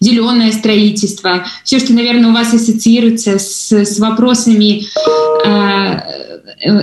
зеленое строительство, все, что, наверное, у вас ассоциируется с, с вопросами э,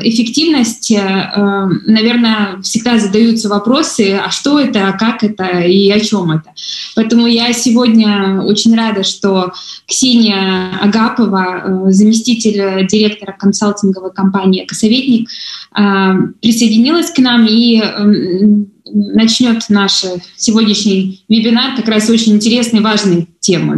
эффективности, э, наверное, всегда задаются вопросы, а что это, как это и о чем это. Поэтому я сегодня очень рада, что Ксения Агапова, э, заместитель директора консалтинговой компании «Экосоветник», э, присоединилась к нам и э, начнет наш сегодняшний вебинар как раз очень интересной, важной темы.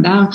Да?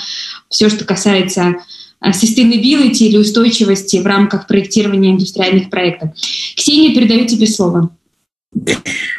Все, что касается э, sustainability или устойчивости в рамках проектирования индустриальных проектов. Ксения, передаю тебе слово.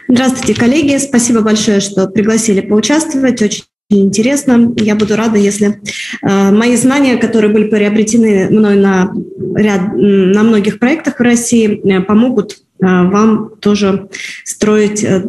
Здравствуйте, коллеги. Спасибо большое, что пригласили поучаствовать. Очень интересно. Я буду рада, если э, мои знания, которые были приобретены мной на, ряд, на многих проектах в России, э, помогут вам тоже строить э,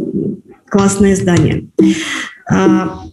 классные здания. А,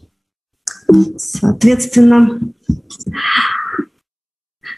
соответственно,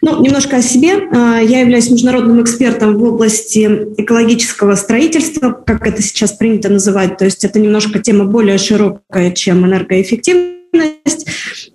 ну, немножко о себе. А, я являюсь международным экспертом в области экологического строительства, как это сейчас принято называть. То есть это немножко тема более широкая, чем энергоэффективность.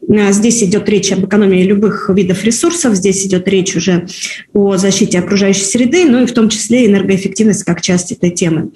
Здесь идет речь об экономии любых видов ресурсов, здесь идет речь уже о защите окружающей среды, ну и в том числе энергоэффективность как часть этой темы.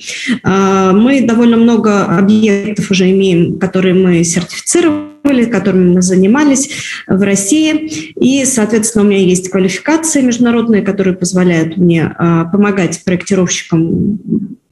Э, мы довольно много объектов уже имеем, которые мы сертифицировали, которыми мы занимались в России. И, соответственно, у меня есть квалификации международные, которые позволяют мне э, помогать проектировщикам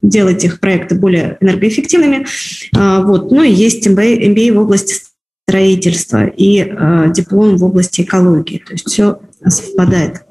делать их проекты более энергоэффективными. Вот. Ну и есть MBA в области строительства и э, диплом в области экологии. То есть все совпадает.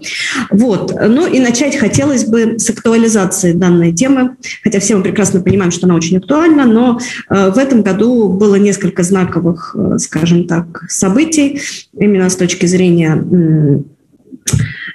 Вот. Ну и начать хотелось бы с актуализации данной темы, хотя все мы прекрасно понимаем, что она очень актуальна, но э, в этом году было несколько знаковых, э, скажем так, событий именно с точки зрения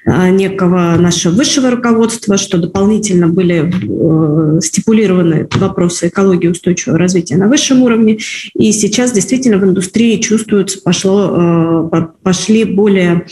некого нашего высшего руководства, что дополнительно были э, стипулированы вопросы экологии устойчивого развития на высшем уровне. И сейчас действительно в индустрии чувствуется, пошло, э, пошли более,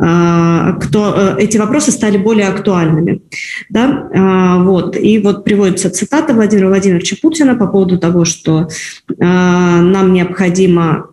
э, кто, эти вопросы стали более актуальными. Да? А, вот. И вот приводится цитата Владимира Владимировича Путина по поводу того, что нам необходимо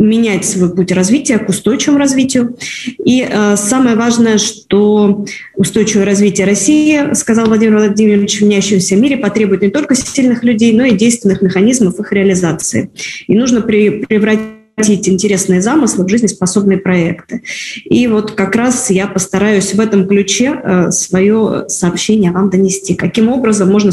менять свой путь развития к устойчивому развитию. И э, самое важное, что устойчивое развитие России, сказал Владимир Владимирович, в меняющемся мире потребует не только сильных людей, но и действенных механизмов их реализации. И нужно при, превратить интересные замыслы в жизнеспособные проекты. И вот как раз я постараюсь в этом ключе э, свое сообщение вам донести. Каким образом можно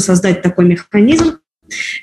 создать такой механизм,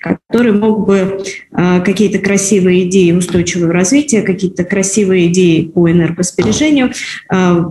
который мог бы э, какие-то красивые идеи устойчивого развития, какие-то красивые идеи по энергосбережению, э,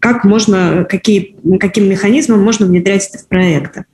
как можно, какие, каким механизмом можно внедрять это в проекты.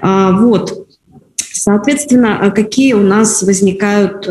Э, вот. Соответственно, какие у нас возникают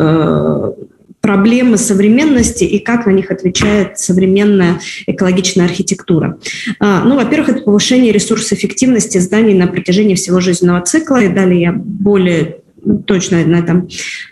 проблемы современности и как на них отвечает современная экологичная архитектура. А, ну, во-первых, это повышение ресурсоэффективности зданий на протяжении всего жизненного цикла. И далее я более точно на этом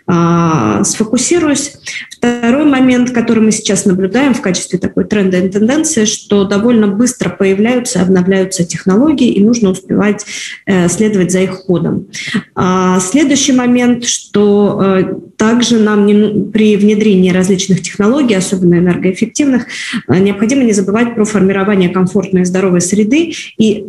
а, сфокусируюсь. Второй момент, который мы сейчас наблюдаем в качестве такой тренда и тенденции, что довольно быстро появляются, обновляются технологии, и нужно успевать э, следовать за их ходом. А, следующий момент, что э, также нам не, при внедрении различных технологий, особенно энергоэффективных, э, необходимо не забывать про формирование комфортной и здоровой среды, и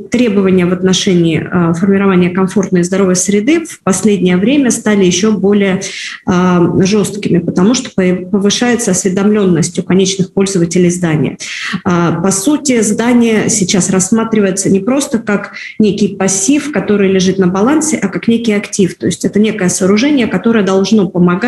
требования в отношении э, формирования комфортной и здоровой среды в последнее время стали еще более э, жесткими, потому что повышается осведомленность у конечных пользователей здания. По сути, здание сейчас рассматривается не просто как некий пассив, который лежит на балансе, а как некий актив. То есть это некое сооружение, которое должно помогать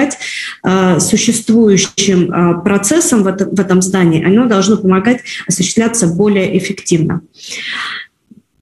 а, существующим а, процессам в этом здании, оно должно помогать осуществляться более эффективно.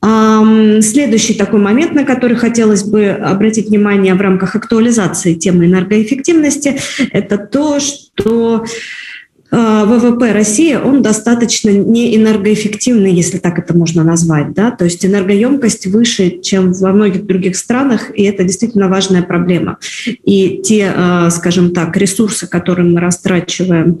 Следующий такой момент, на который хотелось бы обратить внимание в рамках актуализации темы энергоэффективности, это то, что Э, ВВП России, он достаточно не энергоэффективный, если так это можно назвать. Да? То есть энергоемкость выше, чем во многих других странах, и это действительно важная проблема. И те, э, скажем так, ресурсы, которые мы растрачиваем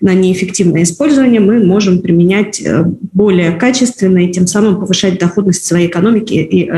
на неэффективное использование, мы можем применять э, более качественно и тем самым повышать доходность своей экономики. И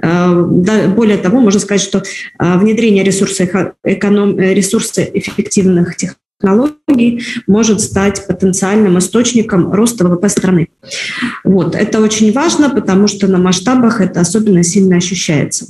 более того, можно сказать, что внедрение ресурсоэффективных технологий технологий может стать потенциальным источником роста ВВП страны. Вот. Это очень важно, потому что на масштабах это особенно сильно ощущается.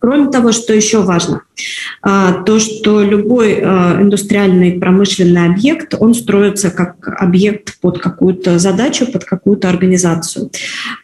Кроме того, что еще важно, то, что любой а, индустриальный промышленный объект, он строится как объект под какую-то задачу, под какую-то организацию.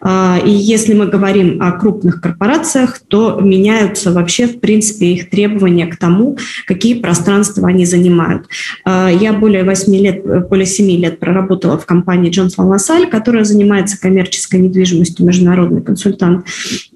А, и если мы говорим о крупных корпорациях, то меняются вообще, в принципе, их требования к тому, какие пространства они занимают. Я более 8 лет, более 7 лет проработала в компании Johnson LaSalle, которая занимается коммерческой недвижимостью, международный консультант.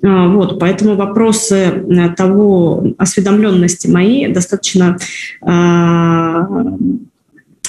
Вот, поэтому вопросы Э, того осведомленности моей достаточно а,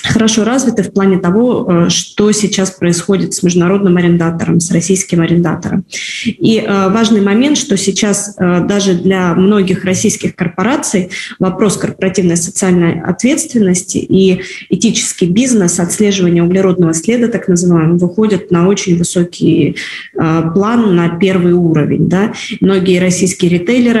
хорошо развиты в плане того, э, что сейчас происходит с международным арендатором, с российским арендатором. И э, важный момент, что сейчас э, даже для многих российских корпораций вопрос корпоративной социальной ответственности и этический бизнес, отслеживание углеродного следа, так называемый, выходит на очень высокий план, на первый уровень. Да? Многие российские ритейлеры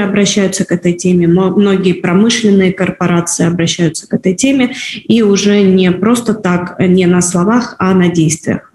обращаются к этой теме, многие промышленные корпорации обращаются к этой теме, и уже не просто так, не на словах, а на действиях.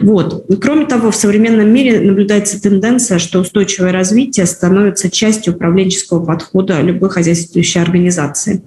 Вот. Кроме того, в современном мире наблюдается тенденция, что устойчивое развитие становится частью управленческого подхода любой хозяйствующей организации.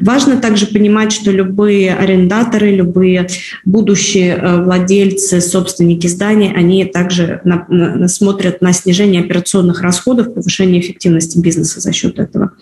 Важно также понимать, что любые арендаторы, любые будущие э, владельцы, собственники зданий, они также на, на, смотрят на снижение операционных расходов, повышение эффективности бизнеса за счет этого.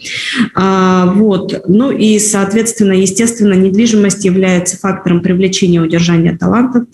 А, вот. Ну и, соответственно, естественно, недвижимость является фактором привлечения и удержания талантов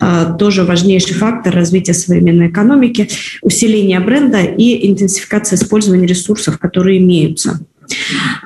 а, тоже важнейший фактор развития современной экономики, усиление бренда и интенсификация использования ресурсов, которые имеются.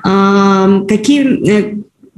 А, какие э,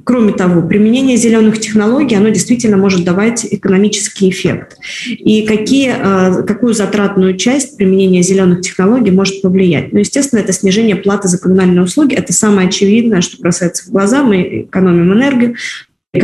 Кроме того, применение зеленых технологий, оно действительно может давать экономический эффект. И какие, а, какую затратную часть применения зеленых технологий может повлиять? Ну, естественно, это снижение платы за коммунальные услуги. Это самое очевидное, что бросается в глаза. Мы экономим энергию,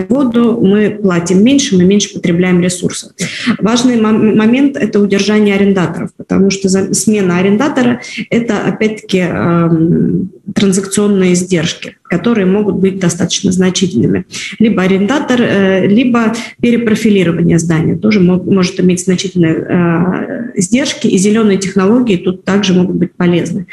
воду мы платим меньше, мы меньше потребляем ресурсов. Важный момент – это удержание арендаторов, потому что смена арендатора – это, опять-таки, эм, транзакционные издержки, которые могут быть достаточно значительными. Либо арендатор, э, либо перепрофилирование здания тоже может иметь значительные э, издержки, и зеленые технологии тут также могут быть полезны.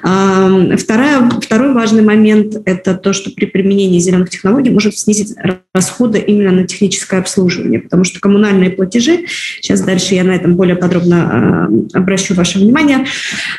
Вторая, второй важный момент – это то, что при применении зеленых технологий может снизить расходы именно на техническое обслуживание, потому что коммунальные платежи, сейчас дальше я на этом более подробно э, обращу ваше внимание,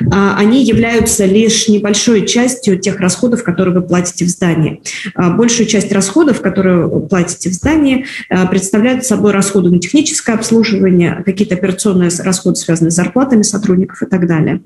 они являются лишь небольшой частью частью тех расходов, которые вы платите в здании. А, большую часть расходов, которые платите в здании, а, представляют собой расходы на техническое обслуживание, какие-то операционные расходы, связанные с зарплатами сотрудников и так далее.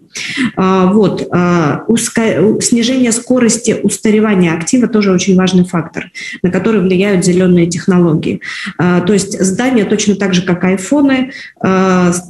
А, вот. Снижение скорости устаревания актива тоже очень важный фактор, на который влияют зеленые технологии. То есть здания точно так же, как айфоны,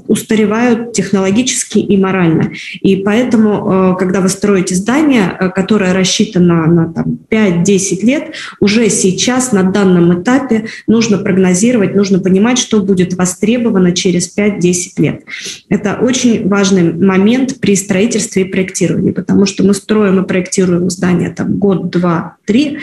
устаревают технологически и морально. И поэтому, когда вы строите здание, которая рассчитана на там, 5-10 лет, уже сейчас на данном этапе нужно прогнозировать, нужно понимать, что будет востребовано через 5-10 лет. Это очень важный момент при строительстве и проектировании, потому что мы строим и проектируем здание там, год, два, три,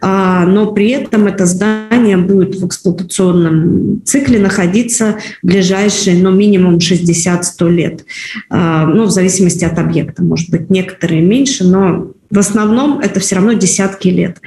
а, но при этом это здание будет в эксплуатационном цикле находиться ближайшие, ну, минимум 60-100 лет, а, ну, в зависимости от объекта. Может быть, некоторые меньше, но в основном это все равно десятки лет.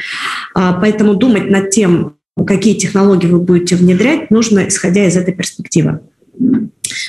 А, поэтому думать над тем, какие технологии вы будете внедрять, нужно исходя из этой перспективы.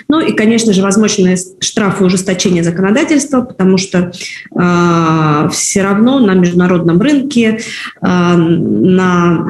Ну и, конечно же, возможные штрафы ужесточения законодательства, потому что э, а, все равно на международном рынке, э, на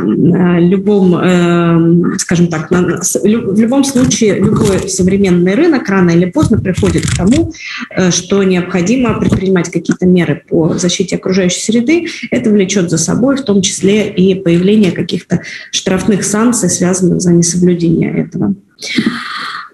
любом, э, скажем так, на, в любом случае любой современный рынок рано или поздно приходит к тому, э, что необходимо предпринимать какие-то меры по защите окружающей среды. Это влечет за собой в том числе и появление каких-то штрафных санкций, связанных за несоблюдение этого.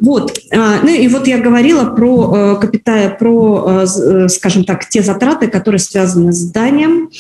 Вот. А, ну и вот я говорила про, капитал, про, скажем так, те затраты, которые связаны с зданием,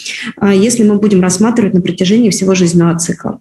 если мы будем рассматривать на протяжении всего жизненного цикла.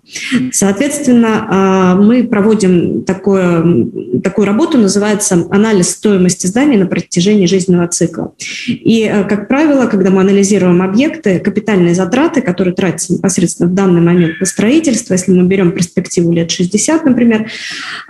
Соответственно, мы проводим такое, такую работу, называется анализ стоимости здания на протяжении жизненного цикла. И, как правило, когда мы анализируем объекты, капитальные затраты, которые тратятся непосредственно в данный момент на строительство, если мы берем перспективу лет 60, например,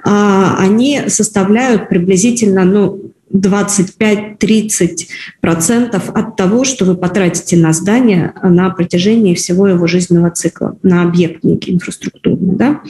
а, они составляют приблизительно ну, 25-30% от того, что вы потратите на здание на протяжении всего его жизненного цикла, на объект некий инфраструктурный. Да?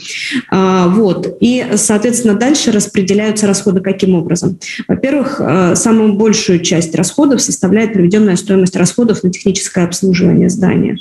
А, вот. И, соответственно, дальше распределяются расходы каким образом? Во-первых, э, самую большую часть расходов составляет приведенная стоимость расходов на техническое обслуживание здания,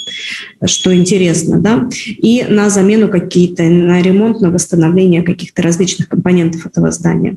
что интересно, да, и на замену какие-то, на ремонт, на восстановление каких-то различных компонентов этого здания.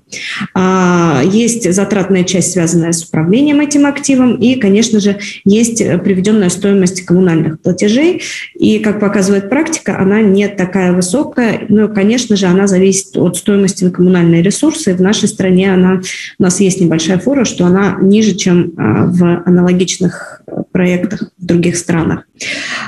А, есть затратная часть, связанная с управлением этим активом, и, конечно же, есть приведенная стоимость коммунальных платежей, и, как показывает практика, она не такая высокая, но, конечно же, она зависит от стоимости на коммунальные ресурсы, в нашей стране она, у нас есть небольшая фора, что она ниже, чем а, в аналогичных э, проектах в других странах.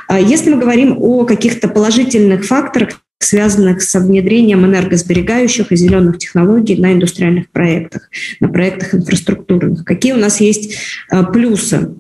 А если мы говорим о каких-то положительных факторах, связанных со внедрением энергосберегающих и зеленых технологий на индустриальных проектах, на проектах инфраструктурных. Какие у нас есть а, плюсы?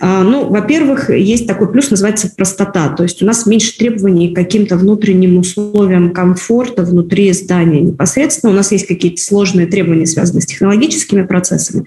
А, ну, во-первых, есть такой плюс, называется простота. То есть у нас меньше требований к каким-то внутренним условиям комфорта внутри здания непосредственно. У нас есть какие-то сложные требования, связанные с технологическими процессами,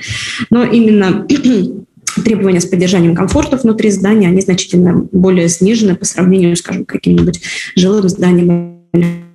но именно требования с поддержанием комфорта внутри здания, они значительно более снижены по сравнению, скажем, каким-нибудь жилым зданием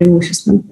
офисным.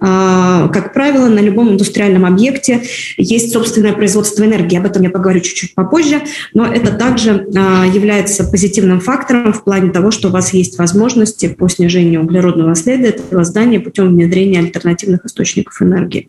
А, как правило, на любом индустриальном объекте есть собственное производство энергии. Об этом я поговорю чуть-чуть попозже, но это также а, является позитивным фактором в плане того, что у вас есть возможности по снижению углеродного следа этого здания путем внедрения альтернативных источников энергии.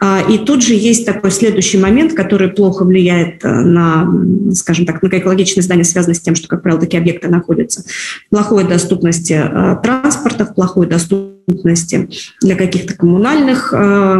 А, и тут же есть такой следующий момент, который плохо влияет на, скажем так, на экологичное здание, связанное с тем, что, как правило, такие объекты находятся в плохой доступности транспорта, в плохой доступности доступности для каких-то коммунальных э,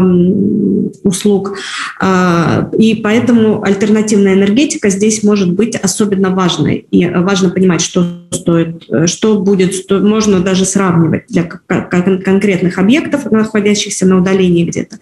услуг. Э, и поэтому альтернативная энергетика здесь может быть особенно важной. И важно понимать, что стоит, что будет, что можно даже сравнивать для конкретных объектов, находящихся на удалении где-то,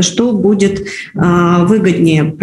что будет э, выгоднее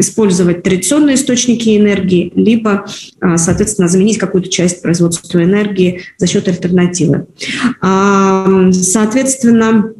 использовать традиционные источники энергии, либо, э, соответственно, заменить какую-то часть производства энергии за счет альтернативы. А, Соответственно,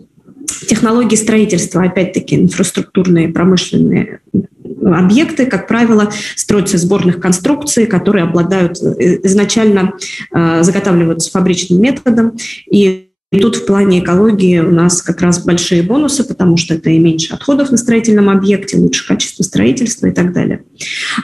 технологии строительства, опять-таки, инфраструктурные, промышленные объекты, как правило, строятся сборных конструкций, которые обладают э, изначально э, заготавливаются фабричным методом. И и тут в плане экологии у нас как раз большие бонусы, потому что это и меньше отходов на строительном объекте, лучше качество строительства и так далее.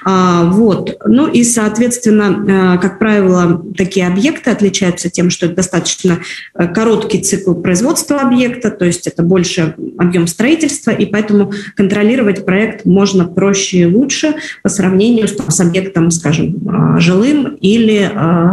А, вот. Ну и, соответственно, э, как правило, такие объекты отличаются тем, что это достаточно э, короткий цикл производства объекта, то есть это больше объем строительства, и поэтому контролировать проект можно проще и лучше по сравнению с, с объектом, скажем, э, жилым или,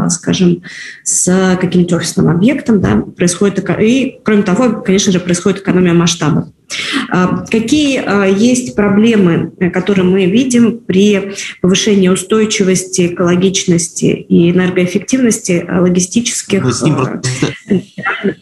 скажем, с каким-то офисным объектом. Да, происходит, и, кроме того, конечно же, происходит экономия масштабов. А, какие а, есть проблемы, которые мы видим при повышении устойчивости, экологичности и энергоэффективности логистических да?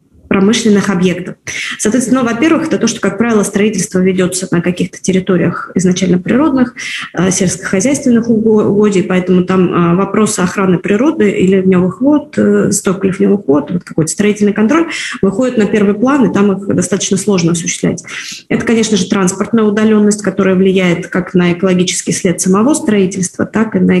Промышленных объектов? Соответственно, ну, во-первых, это то, что, как правило, строительство ведется на каких-то территориях изначально природных, э, сельскохозяйственных угодий, поэтому там э, вопросы охраны природы и ливневых вод, э, сток ливневых вод, вот какой-то строительный контроль выходят на первый план, и там их достаточно сложно осуществлять. Это, конечно же, транспортная удаленность, которая влияет как на экологический след самого строительства, так и на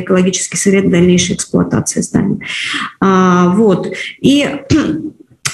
экологический след дальнейшей эксплуатации здания. А, вот. И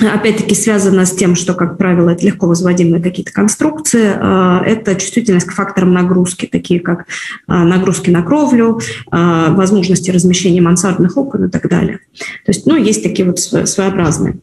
опять-таки связано с тем, что, как правило, это легко возводимые какие-то конструкции. А, это чувствительность к факторам нагрузки, такие как а, нагрузки на кровлю, а, возможности размещения мансардных окон и так далее. То есть, ну, есть такие вот своеобразные.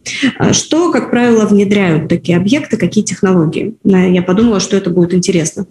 Что, как правило, внедряют такие объекты, какие технологии? Я подумала, что это будет интересно.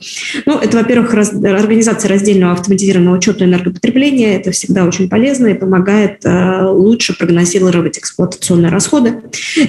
Ну, это, во-первых, организация раздельного автоматизированного учета энергопотребления. Это всегда очень полезно и помогает лучше прогнозировать эксплуатационные расходы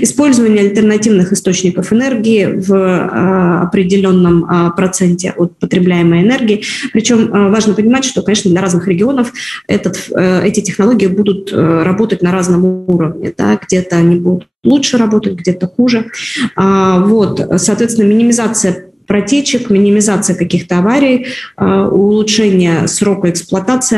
использование альтернативных источников энергии в а, определенном а, проценте от потребляемой энергии. Причем важно понимать, что, конечно, для разных регионов этот, э, эти технологии будут э, работать на разном уровне. Да? Где-то они будут лучше работать, где-то хуже. Вот, соответственно, минимизация протечек, минимизация каких-то аварий, а, улучшение срока эксплуатации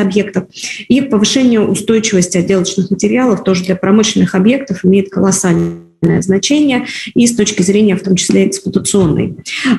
объектов и повышение устойчивости отделочных материалов тоже для промышленных объектов имеет колоссальный значение и с точки зрения, в том числе, эксплуатационной.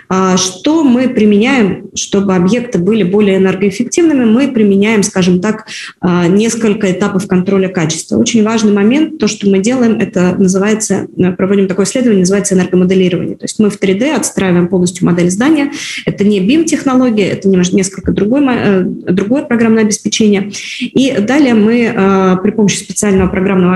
А что мы применяем, чтобы объекты были более энергоэффективными? Мы применяем, скажем так, а, несколько этапов контроля качества. Очень важный момент, то, что мы делаем, это называется, проводим такое исследование, называется энергомоделирование. То есть мы в 3D отстраиваем полностью модель здания. Это не BIM-технология, это несколько другой, э, другое программное обеспечение. И далее мы а, при помощи специального программного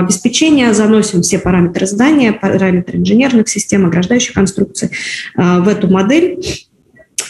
обеспечения заносим все параметры здания, параметры инженерных систем, ограждающих конструкций а, в эту модель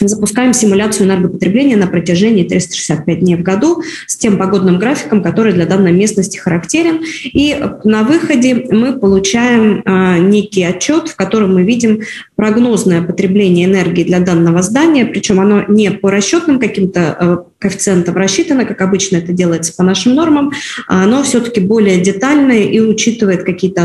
запускаем симуляцию энергопотребления на протяжении 365 дней в году с тем погодным графиком, который для данной местности характерен. И на выходе мы получаем э, некий отчет, в котором мы видим прогнозное потребление энергии для данного здания, причем оно не по расчетным каким-то э, коэффициентам рассчитано, как обычно это делается по нашим нормам, а оно все-таки более детальное и учитывает какие-то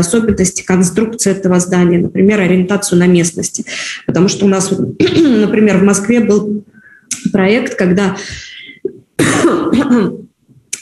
особенности конструкции этого здания, например, ориентацию на местности. Потому что у нас, например, в Москве был проект, когда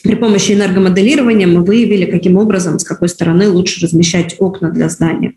при помощи энергомоделирования мы выявили, каким образом, с какой стороны лучше размещать окна для здания.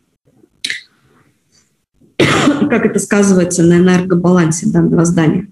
Как это сказывается на энергобалансе данного здания.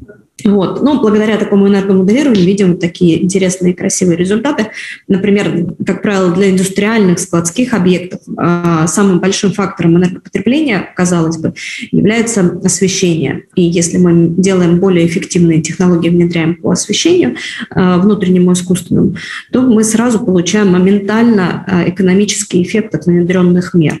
Вот. Но благодаря такому энергомоделированию видим такие интересные красивые результаты. Например, как правило, для индустриальных складских объектов а, самым большим фактором энергопотребления, казалось бы, является освещение. И если мы делаем более эффективные технологии, внедряем по освещению а, внутреннему искусственному, то мы сразу получаем моментально а, экономический эффект от внедренных мер.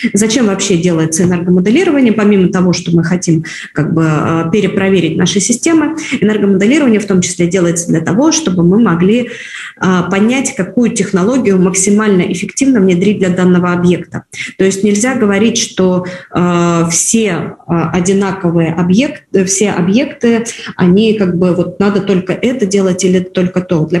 Зачем вообще делается энергомоделирование? Помимо того, что мы хотим как бы перепроверить наши системы, Энергомоделирование в том числе делается для того, чтобы мы могли а, понять, какую технологию максимально эффективно внедрить для данного объекта. То есть нельзя говорить, что а, все а, одинаковые объекты, все объекты, они как бы вот надо только это делать или только то. Для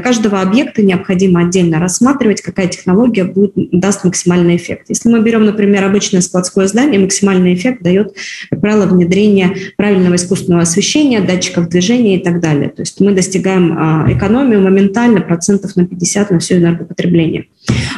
каждого объекта необходимо отдельно рассматривать, какая технология будет, даст максимальный эффект. Если мы берем, например, обычное складское здание, максимальный эффект дает, как правило, внедрение правильного искусственного освещения, датчиков движения, движения и так далее. То есть мы достигаем а, экономию моментально процентов на 50 на все энергопотребление.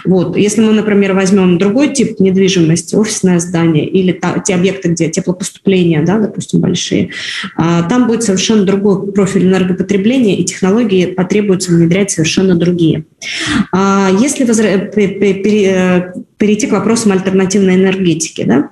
Вот. Если мы, например, возьмем другой тип недвижимости, офисное здание или та, те объекты, где теплопоступления, да, допустим, большие, а, там будет совершенно другой профиль энергопотребления, и технологии потребуется внедрять совершенно другие. А, если возра... перейти к вопросам альтернативной энергетики. Да?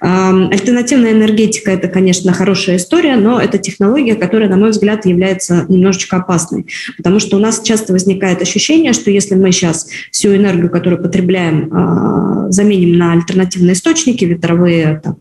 Альтернативная энергетика – это, конечно, хорошая история, но это технология, которая, на мой взгляд, является немножечко опасной, потому что у нас часто возникает ощущение, что если мы сейчас всю энергию, которую потребляем, а, заменим на альтернативные источники, ветровые, там,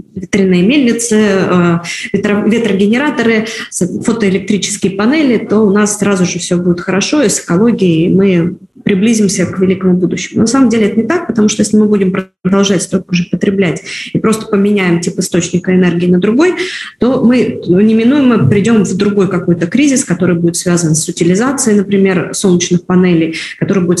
ветряные мельницы, а, ветро, ветрогенераторы, фотоэлектрические панели, то у нас сразу же все будет хорошо, и с экологией мы приблизимся к великому будущему. На самом деле это не так, потому что если мы будем продолжать столько же потреблять и просто поменяем тип источника энергии на другой, то мы неминуемо придем в другой какой-то кризис, который будет связан с утилизацией, например, солнечных панелей, который будет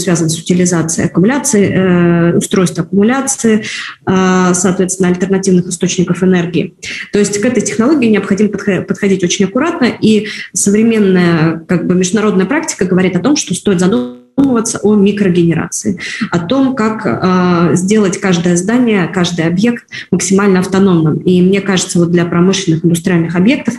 связан с утилизацией аккумуляции, э, устройств аккумуляции, э, соответственно, альтернативных источников энергии. То есть к этой технологии необходимо подходить очень аккуратно, и современная как бы, международная практика говорит о том, что стоит задуматься задумываться о микрогенерации, о том, как э, сделать каждое здание, каждый объект максимально автономным. И мне кажется, вот для промышленных индустриальных объектов,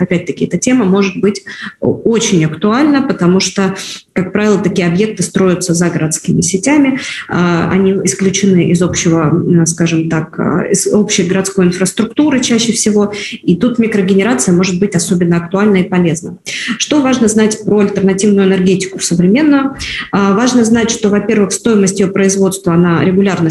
опять-таки, эта тема может быть очень актуальна, потому что, как правило, такие объекты строятся за городскими сетями, э, они исключены из общего, скажем так, из общей городской инфраструктуры чаще всего, и тут микрогенерация может быть особенно актуальна и полезна. Что важно знать про альтернативную энергетику современную? Важно знать, что, во-первых, стоимость ее производства, она регулярно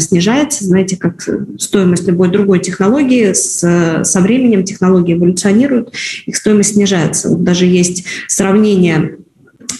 снижается. Знаете, как стоимость любой другой технологии, с, со временем технологии эволюционируют, их стоимость снижается. Вот даже есть сравнение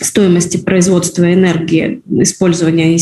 стоимости производства энергии, использования,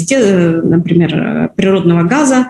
например, природного газа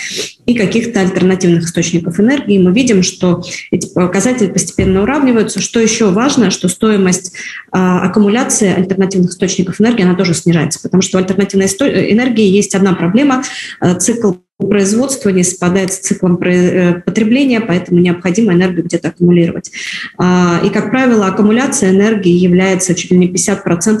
и каких-то альтернативных источников энергии. Мы видим, что эти показатели постепенно уравниваются. Что еще важно, что стоимость а, аккумуляции альтернативных источников энергии, она тоже снижается, потому что у альтернативной энергии есть одна проблема – цикл производство не совпадает с циклом э, потребления, поэтому необходимо энергию где-то аккумулировать. А, и, как правило, аккумуляция энергии является чуть ли не 50%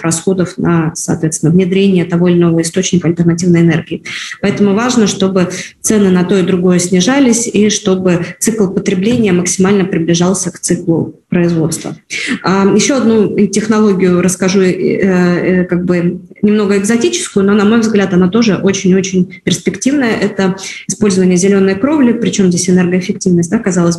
расходов на, соответственно, внедрение того или иного источника альтернативной энергии. Поэтому важно, чтобы цены на то и другое снижались, и чтобы цикл потребления максимально приближался к циклу производства. А, еще одну технологию расскажу, э, э, как бы немного экзотическую, но, на мой взгляд, она тоже очень-очень перспективная. Это использование зеленой кровли, причем здесь энергоэффективность, да, казалось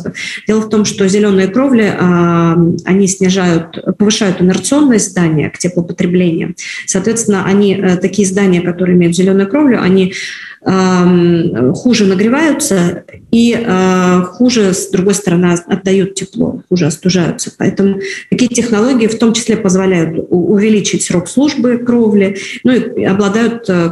бы. Дело в том, что зеленые кровли, а, они снижают, повышают инерционность здания к теплопотреблению. Соответственно, они, э, такие здания, которые имеют зеленую кровлю, они хуже нагреваются и э, хуже, с другой стороны, отдают тепло, хуже остужаются. Поэтому такие технологии в том числе позволяют увеличить срок службы кровли, ну и обладают, э,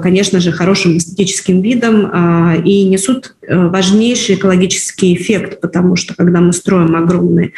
конечно же, хорошим эстетическим видом э, и несут важнейший экологический эффект, потому что когда мы строим огромные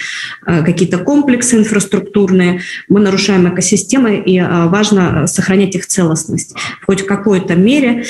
какие-то комплексы инфраструктурные, мы нарушаем экосистемы, и важно сохранять их целостность. Хоть в какой-то мере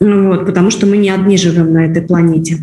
вот, потому что мы не одни живем на этой планете.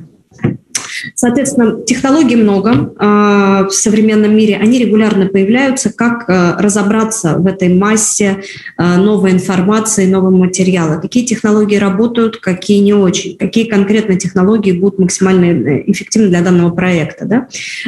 Соответственно, технологий много э, в современном мире. Они регулярно появляются. Как э, разобраться в этой массе э, новой информации, нового материала? Какие технологии работают, какие не очень? Какие конкретно технологии будут максимально эффективны для данного проекта? Да?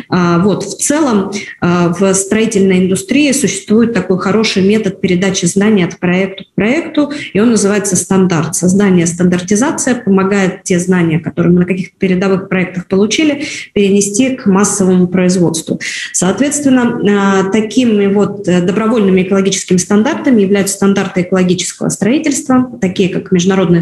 А, вот. В целом в строительной индустрии существует такой хороший метод передачи знаний от проекта к проекту, и он называется стандарт. Создание стандартизация помогает те знания, которые мы на каких-то передовых проектах получаем, получили, перенести к массовому производству. Соответственно, э, такими вот э, добровольными экологическими стандартами являются стандарты экологического строительства, такие как международные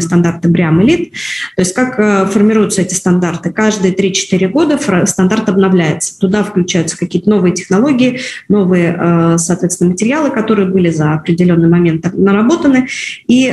стандарты Elite. То есть как э, формируются эти стандарты? Каждые 3-4 года стандарт обновляется. Туда включаются какие-то новые технологии, новые, соответственно, материалы, которые были за определенный момент наработаны, и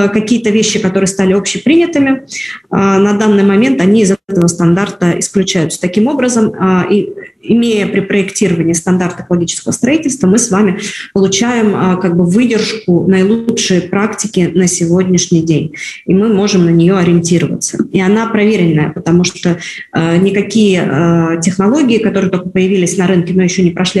какие-то вещи, которые стали общепринятыми, на данный момент они из этого стандарта исключаются. Таким образом, а, и имея при проектировании стандарт экологического строительства, мы с вами получаем а, как бы выдержку наилучшей практики на сегодняшний день. И мы можем на нее ориентироваться. И она проверенная, потому что а, никакие технологии, которые только появились на рынке, но еще не прошли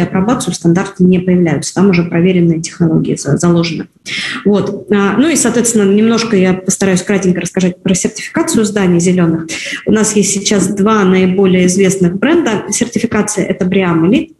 апробацию, в стандарте не появляются. Там уже проверенные технологии заложены. Вот. Ну и, соответственно, немножко я постараюсь кратенько рассказать про сертификацию зданий зеленых. У нас есть сейчас два наиболее известных бренда сертификации – это Briam Elite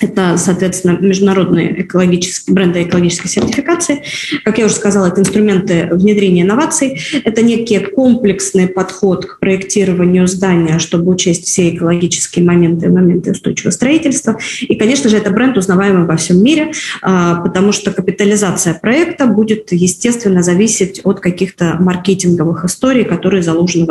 это, соответственно, международные экологические, бренды экологической сертификации. Как я уже сказала, это инструменты внедрения инноваций. Это некий комплексный подход к проектированию здания, чтобы учесть все экологические моменты, моменты устойчивого строительства. И, конечно же, это бренд узнаваемый во всем мире, а, потому что капитализация проекта будет, естественно, зависеть от каких-то маркетинговых историй, которые заложены в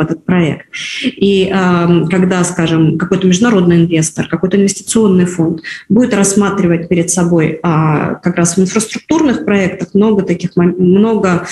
этот проект. И а, когда, скажем, какой-то международный инвестор, какой-то инвестиционный фонд будет рассматривать перед собой а, как раз в инфраструктурных проектах много таких, много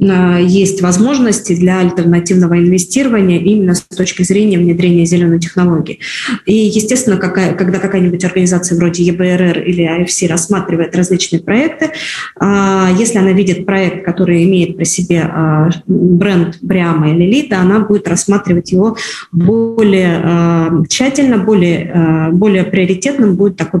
есть возможности для альтернативного инвестирования именно с точки зрения внедрения зеленой технологии. И, естественно, какая, когда какая-нибудь организация вроде ЕБРР или IFC рассматривает различные проекты, а, если она видит проект, который имеет при себе а, бренд Бриама или Лита, она будет рассматривать его более тщательно, более, более приоритетным будет такой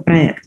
проект.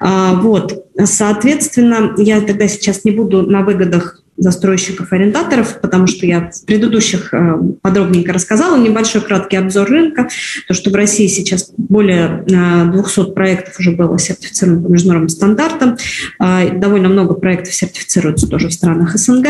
А, вот, соответственно, я тогда сейчас не буду на выгодах застройщиков, арендаторов, потому что я в предыдущих э, подробненько рассказала, небольшой краткий обзор рынка, то, что в России сейчас более 200 э, проектов уже было сертифицировано по международным стандартам, э, довольно много проектов сертифицируются тоже в странах СНГ.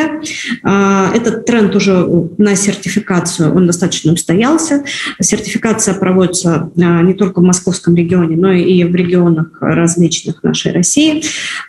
Этот тренд уже на сертификацию, он достаточно устоялся. Сертификация проводится не только в московском регионе, но и в регионах различных нашей России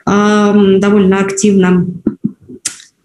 довольно активно.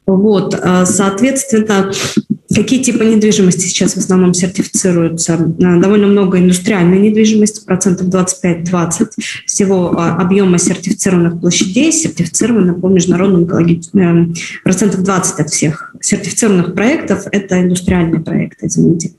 Вот, соответственно, Какие типы недвижимости сейчас в основном сертифицируются? А, довольно много индустриальной недвижимости, процентов 25-20 всего а, объема сертифицированных площадей, сертифицированы по международным экологическим, э, процентов 20 от всех сертифицированных проектов – это индустриальные проекты, извините.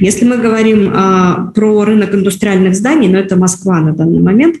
Если мы говорим про рынок индустриальных зданий, но это Москва на данный момент,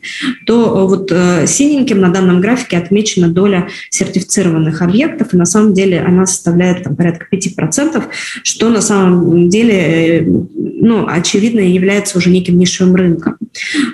то вот э, синеньким на данном графике отмечена доля сертифицированных объектов, и на самом деле она составляет там, порядка 5%, что на самом деле, э, ну, очевидно, является уже неким нишевым рынком.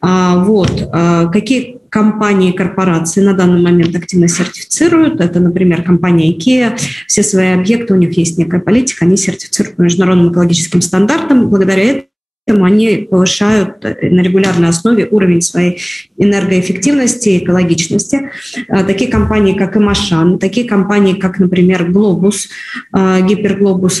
А, вот. А, какие компании корпорации на данный момент активно сертифицируют. Это, например, компания IKEA. Все свои объекты, у них есть некая политика, они сертифицируют по международным экологическим стандартам. Благодаря этому они повышают э, на регулярной основе уровень своей энергоэффективности и экологичности. А, такие компании, как Имашан, такие компании, как, например, Глобус, а, Гиперглобус –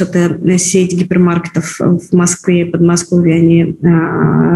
это сеть гипермаркетов в Москве и Подмосковье, они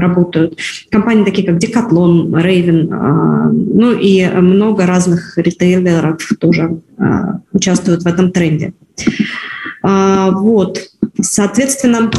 работают. Компании такие, как Декатлон, Рейвен, ну и много разных ритейлеров тоже участвуют в этом тренде. Вот. Соответственно,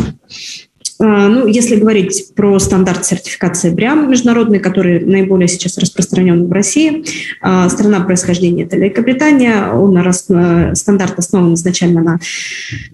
ну, если говорить про стандарт сертификации БРИАМ международный, который наиболее сейчас распространен в России, а, страна происхождения – это Великобритания, он э, стандарт основан изначально на…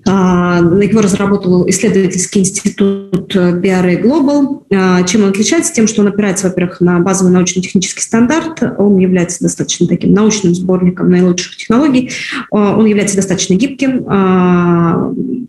А, его разработал исследовательский институт BRA Global. Чем он отличается? Тем, что он опирается, во-первых, на базовый научно-технический стандарт, он является достаточно таким научным сборником наилучших технологий, он является достаточно гибким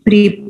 при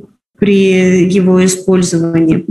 при его использовании.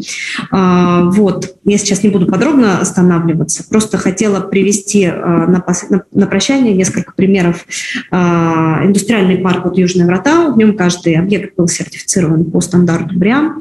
А, вот. Я сейчас не буду подробно останавливаться, просто хотела привести а, на, на прощание несколько примеров. А, индустриальный парк вот Южные врата, в нем каждый объект был сертифицирован по стандарту БРИАМ.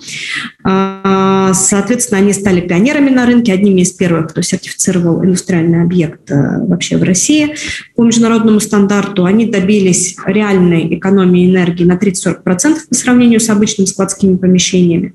Соответственно, они стали пионерами на рынке, одними из первых, кто сертифицировал индустриальный объект вообще в России по международному стандарту. Они добились реальной экономии энергии на 30-40% по сравнению с обычным складским складскими помещениями.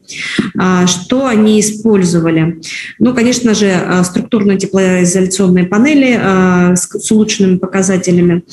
А, что они использовали? Ну, конечно же, а, структурные теплоизоляционные панели а, с улучшенными показателями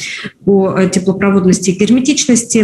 по э, теплопроводности и герметичности,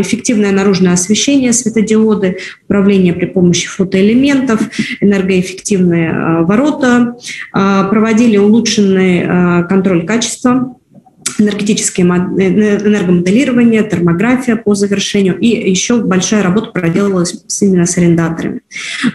эффективное наружное освещение, светодиоды, управление при помощи фотоэлементов, энергоэффективные ворота, проводили улучшенный контроль качества энергетическое энергомоделирование, термография по завершению. И еще большая работа проделывалась именно с арендаторами.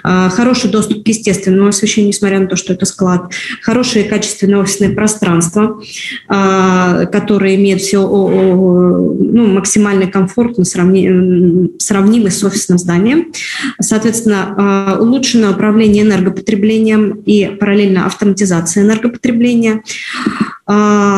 А, хороший доступ к естественному освещению, несмотря на то, что это склад. Хорошее качественное офисное пространство, а, которое имеет все ну, максимальный комфорт, сравнимый с офисным зданием. Соответственно, а, улучшенное управление энергопотреблением и параллельно автоматизация энергопотребления.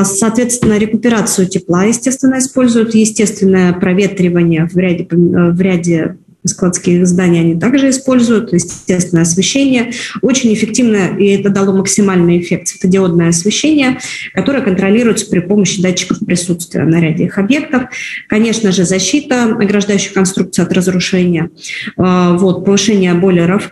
Соответственно, рекуперацию тепла, естественно, используют, естественное проветривание в ряде, в ряде складских зданий они также используют, естественное освещение. Очень эффективно, и это дало максимальный эффект, светодиодное освещение, которое контролируется при помощи датчиков присутствия на ряде их объектов. Конечно же, защита, ограждающая конструкция от разрушения, а, вот, повышение бойлеров,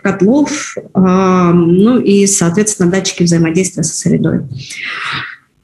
котлов, а, ну и, соответственно, датчики взаимодействия со средой.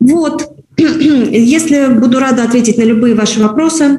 Вот, если буду рада ответить на любые ваши вопросы,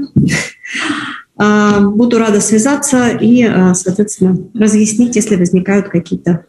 а, буду рада связаться и, а, соответственно, разъяснить, если возникают какие-то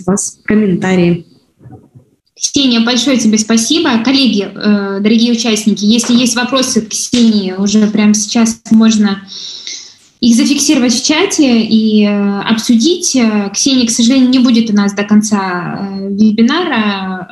у вас комментарии. Ксения, большое тебе спасибо. Коллеги, э, дорогие участники, если есть вопросы к Ксении, уже прямо сейчас можно их зафиксировать в чате и э, обсудить. Ксения, к сожалению, не будет у нас до конца э, вебинара.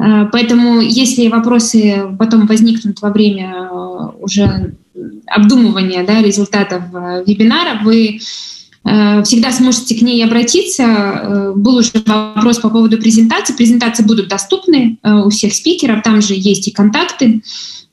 Э, поэтому, если вопросы потом возникнут во время э, уже обдумывания да, результатов э, вебинара, вы всегда сможете к ней обратиться. Был уже вопрос по поводу презентации. Презентации будут доступны у всех спикеров, там же есть и контакты.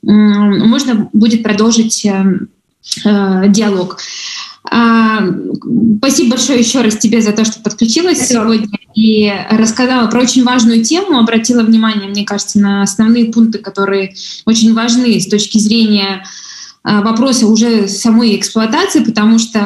Можно будет продолжить диалог. А, спасибо большое еще раз тебе за то, что подключилась Спасибо. сегодня и рассказала про очень важную тему, обратила внимание, мне кажется, на основные пункты, которые очень важны с точки зрения вопросы уже самой эксплуатации, потому что,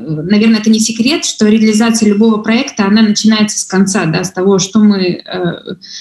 наверное, это не секрет, что реализация любого проекта, она начинается с конца, да, с того, что мы,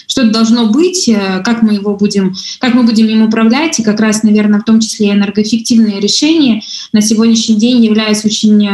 что должно быть, как мы его будем, как мы будем им управлять, и как раз, наверное, в том числе энергоэффективные решения на сегодняшний день являются очень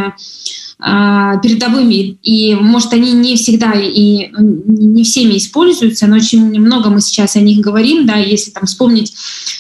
передовыми, и, может, они не всегда и не всеми используются, но очень много мы сейчас о них говорим, да, если там вспомнить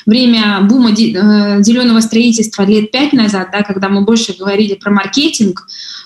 время бума э, зеленого строительства лет пять назад, да, когда мы больше говорили про маркетинг,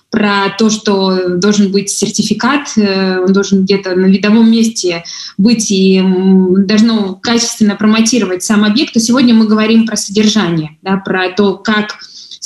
про то, что должен быть сертификат, э, он должен где-то на видовом месте быть и должно качественно промотировать сам объект, то сегодня мы говорим про содержание, да, про то, как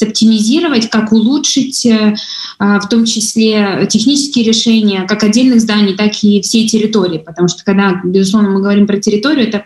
оптимизировать, как улучшить, э, а, в том числе технические решения, как отдельных зданий, так и всей территории. Потому что когда, безусловно, мы говорим про территорию, это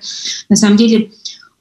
на самом деле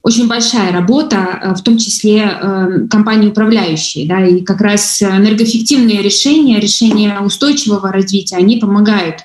очень большая работа, э, в том числе э, компании управляющие. Да, и как раз энергоэффективные решения, решения устойчивого развития, они помогают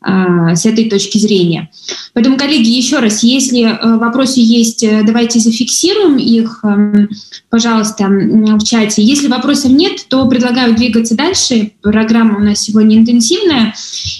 с этой точки зрения. Поэтому, коллеги, еще раз, если э, вопросы есть, э, давайте зафиксируем их, эм, пожалуйста, в чате. Если вопросов нет, то предлагаю двигаться дальше. Программа у нас сегодня интенсивная,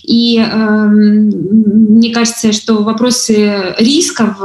и э, мне кажется, что вопросы рисков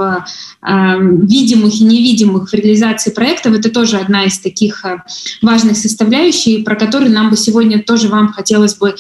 видимых и невидимых в реализации проектов, это тоже одна из таких э, важных составляющих, про которые нам бы сегодня тоже вам хотелось бы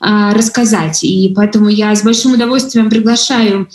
а, рассказать. И поэтому я с большим удовольствием приглашаю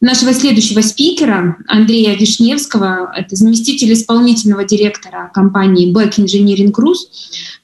нашего следующего спикера Андрея Вишневского, это заместитель исполнительного директора компании Back Engineering Cruise,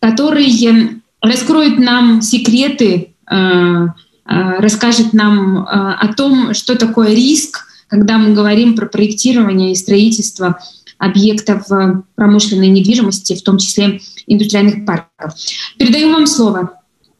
который э, раскроет нам секреты, э, расскажет нам о том, что такое риск, когда мы говорим про проектирование и строительство объектов промышленной недвижимости, в том числе индустриальных парков. Передаю вам слово.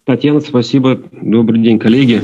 Татьяна, спасибо. Добрый день, коллеги.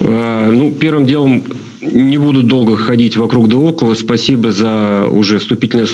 Э, ну, первым делом не буду долго ходить вокруг да около. Спасибо за уже вступительное